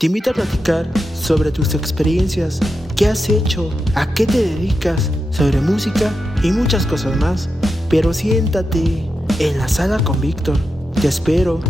Te invito a platicar sobre tus experiencias, qué has hecho, a qué te dedicas, sobre música y muchas cosas más. Pero siéntate en la sala con Víctor. Te espero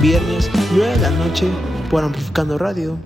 viernes 9 de la noche por Amplificando Radio.